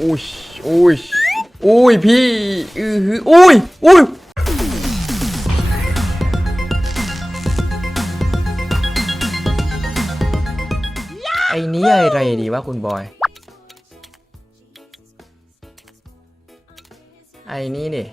อุ้ยอุ้ยอุ้ยพี่ อือหืออุ้ยอุ้ยไอ้นี้อะไรดีวะคุณบอย ไอ้นี้ดิ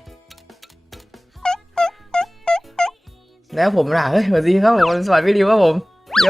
แล้วผมล่ะ เฮ้ยสวัสดีครับผมสวัสดีพี่ริวครับผม โย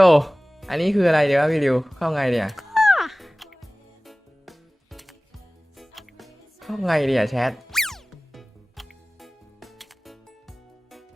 อันนี้คืออะไรเดี๋ยวครับพี่ริว เข้าไงเนี่ย ไงเนี่ยแชท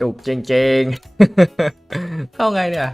ตุกเจงๆ เข้าไงเนี่ย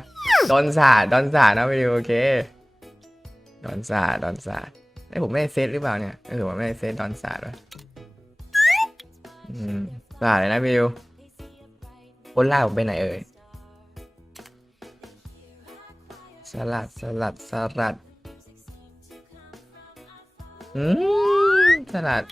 ดอนสาดดอนสาดนะพี่ริวโอเค ดอนสาดดอนสาดไอผมไม่ได้เซตหรือเปล่าเนี่ยเออผมไม่ได้เซตดอนสาดวะอืมสาดเลยนะพี่ริวคนล่าผมไปไหนเอ่ย สลัดสลัดสลัด อืมสลัด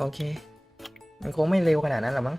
โอเค มันคงไม่เร็วขนาดนั้นหรอกมั้ง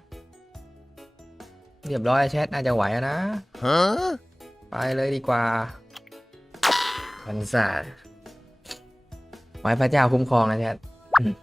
เรียบร้อยแชทน่าจะไหวอะนะ Huh? ไปเลยดีกว่าพันศาสตร์ไว้พระเจ้าคุ้มครองนะแชทอืม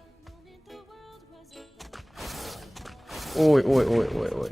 อุ้ยอุ้ยอุ้ยอุ้ยอุ้ย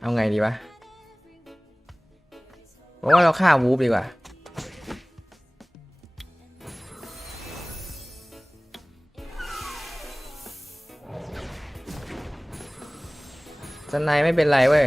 เอาไงดีวะผมว่าเราฆ่าวูฟดีกว่า สไนไม่เป็นไรเว้ย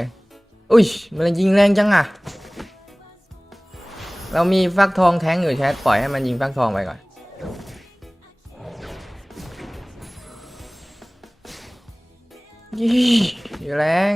อุ้ย มันยิงแรงจังอะเรามีฟักทองแทงอยู่แชทปล่อยให้มันยิงฟักทองไปก่อน ยี่อยู่แรง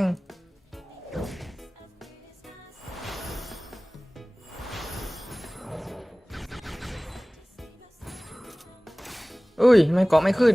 อุ้ยไม่เกาะไม่ขึ้น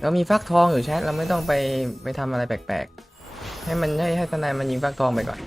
เรามีฟักทองอยู่แชทเราไม่ต้องไปไปทำอะไรแปลกๆ ให้มันให้ให้ทนายมันยิงฟักทองไปก่อน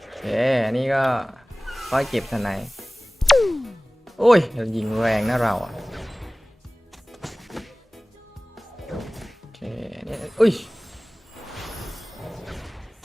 โอเอันนี้ก็ค่อยเก็บทนายโอ้ยเรายิงแรงนะเราอะโอเคอันนี่อุ้ย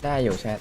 ได้อยู่แชท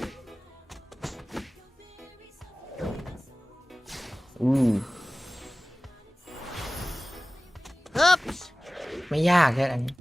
อู้ Oops. ไม่ยากแค่อันนี้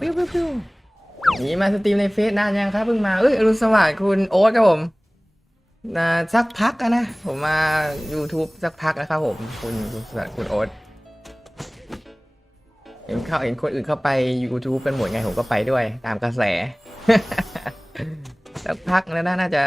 ปิ้วปิ้วปิ้วนี่มาสตรีมในเฟซนานยังครับเพิ่งมาเอ้ยอรุณสวัสดิ์คุณโอ๊ตครับผมนะสักพักนะ ผมมา YouTube สักพักนะครับผม คุณคุณสวัสดิ์คุณโอ๊ตเห็นเข้าเห็นคนอื่นเข้าไป YouTube กันหมดไงผมก็ไปด้วย ตามกระแส สักพักแล้วนะน่าจะ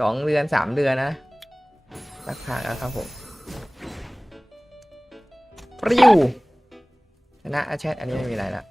สองเดือนสามเดือนนะสักพักแล้วครับผม ปริวชนะอาแชทอันนี้ไม่มีอะไรละ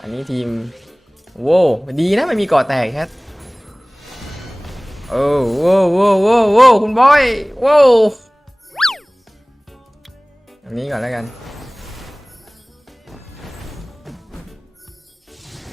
อันนี้ทีมโว้ดีนะไม่มีก่อแตกแชทเออโว้โว้โว้โว้คุณบอยโว้อันนี้ก่อนแล้วกัน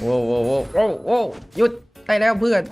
โว้โว้โว้โว้โว้หยุดได้แล้วเพื่อน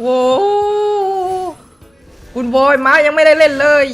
โว้คุณบอยมายังไม่ได้เล่นเลย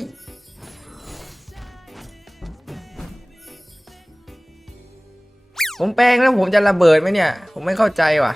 ผมแปลงแล้วผมจะระเบิดไหมเนี่ย ผมไม่เข้าใจว่ะ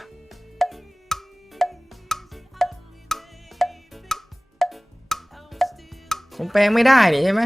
ผมแปลงไม่ได้นี่ใช่ไหม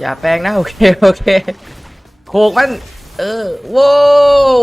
อย่าแปลงนะโอเคโอเคโขกมัน เออโว้ว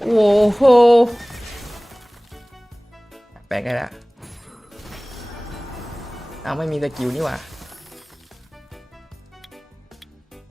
โอ้โหแปลงได้ละเอาไม่มีสกิลนี่หว่า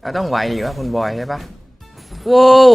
เราต้องไหวดีว่าคุณบอยใช่ปะโว้ว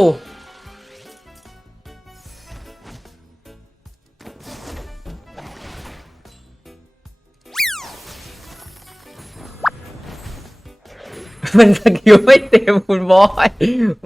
มันสกิลไม่เต็มคุณบอย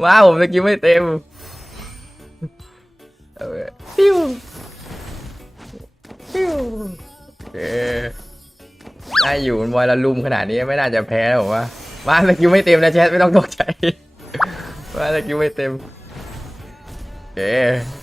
ว้าผมสกิลไม่เต็มเอาไปปิ้วปิ้วโอเคได้อยู่คุณบอยละลุมขนาดนี้ไม่น่าจะแพ้หรอกว่าบ้านสกิลไม่เต็มนะแชทไม่ต้องตกใจบ้านสกิลไม่เต็มโอเค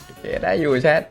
โอเคได้อยู่แชท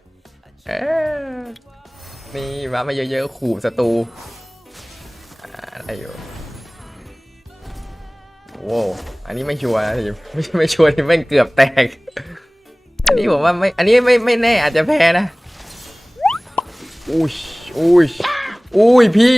เอ้ยนี่มามาเยอะๆขู่ศัตรูอ่าได้อยู่ โว้วอันนี้ไม่ชัวร์นะทีมไม่ใช่ไม่ชัวร์ที่แม่งเกือบแตก อันนี้ผมว่าไม่ อันนี้ไม่ไม่แน่อาจจะแพ้นะ อุ้ยอุ้ยอุ้ยพี่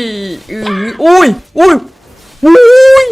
อื้ออุ้ยอุ้ยอุ้ย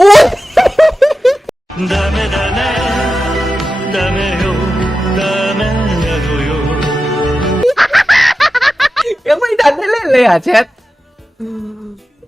อุ้ย ダメダメダメよダメなのよ ยังไม่ดันได้เล่นเลยอ่ะแชท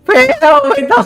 แพ้แล้วไม่ต้อง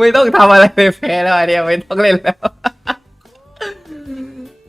ไม่ต้องทำอะไรเลยแพ้แล้วไอเนี้ยไม่ต้องเล่นแล้ว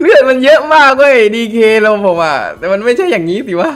เลือดมันเยอะมากเว้ยดีเคเราผมอะ แต่มันไม่ใช่อย่างนี้สิวะ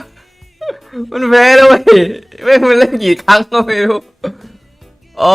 มันแพ้แล้วเว้ยไม่งมันเล่นกี่ครั้งก็ไม่รู้ โอ้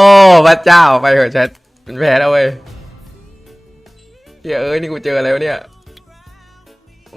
พระเจ้าไปเถอะแชทมันแพ้แล้วเว้ยเฮ้ยเอ้ยนี่กูเจออะไรวะเนี่ย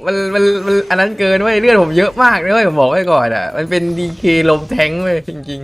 มันมันมันอันนั้นเกินเว้ยเลือดผมเยอะมากเลยเว้ยผมบอกไว้ก่อนอะ มันเป็นดีเคลมแทงเว้ยจริง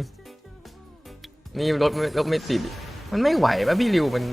ๆ นี่รถไม่รถไม่ติดอีก มันไม่ไหวป่ะพี่ริวมัน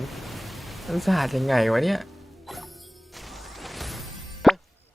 มันสาดยังไงวะเนี่ย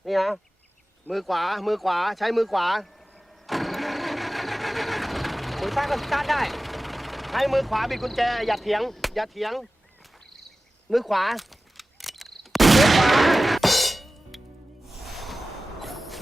นี่นะมือขวา มือขวา ใช้มือขวา มือซ้ายก็สตาร์ทได้ ใช้มือขวาบิดกุญแจ อย่าเถียง อย่าเถียง มือขวามือขวา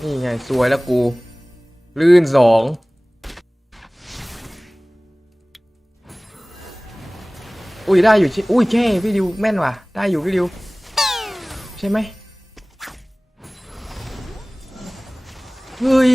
นี่ไงสวยแล้วกู ลื่นสอง อุ้ยได้อยู่ชิอุ้ยแค่พี่ริวแม่นว่ะ ได้อยู่พี่ริว ใช่ไหมเฮ้ย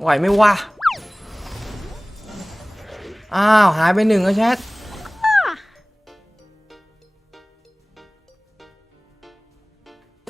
ไหวไหมวะอ้าว หายไปหนึ่งแล้วแชท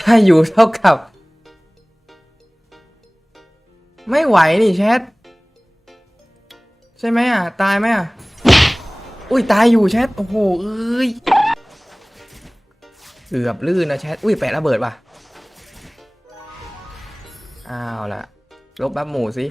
ถ้าอยู่เท่ากับ ไม่ไหวนี่แชทใช่ไหมอะ ตายไหมอะ อุ้ยตายอยู่แชท โอ้โห เอ้ย เกือบลื่นนะแชท อุ้ยแปะระเบิดว่ะ อ้าวละลบบัฟหมูสิ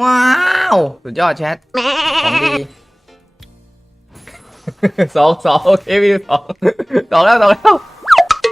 ว้าว สุดยอดแชท ของดีสองสองโอเคพี่ดูสองสองแล้วสองแล้ว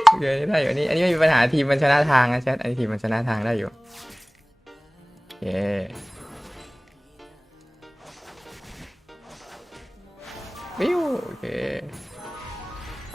โอเคนี่ได้อยู่นนี้อันนี้ไม่มีปัญหาทีมมันชนะทางนะแชท อันนี้ทีมมันชนะทางได้อยู่ เควิวโอเค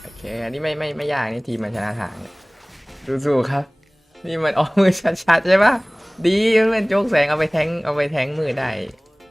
โอเคอันนี้ไม่ไม่ไม่ยากนี่ทีมมันชนะทางสู้ๆครับ นี่มันออกมือชัดๆใช่ปะดีมันเป็นโจกแสงเอาไปแทงเอาไปแทงมือได้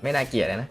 ไม่น่าเกลียดนะ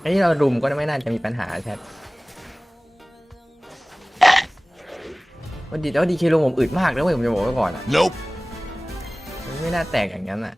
ไอ้นี่เรารุมก็ไม่น่าจะมีปัญหาแชทวันดีแล้วดีเคลงผมอึดมากแล้วผมจะบอกไว้ก่อนอะ Nope น่าแตกอย่างนั้นอะ